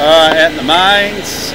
Uh, Out in the mains.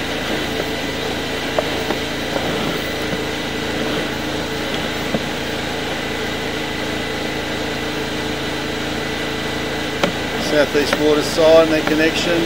Southeast water side and their connection.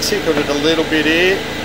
Tickled it a little bit here.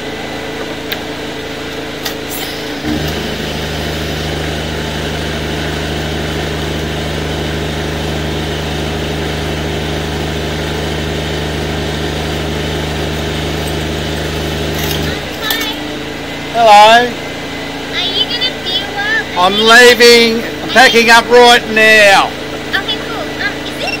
Hello. Are you gonna fuel up? I'm leaving. I'm packing up right now. Okay, cool. Um, is it?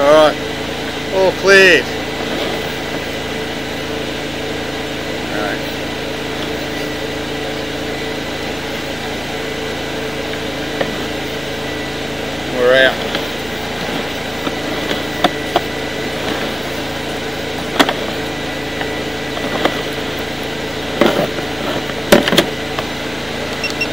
Alright. All cleared.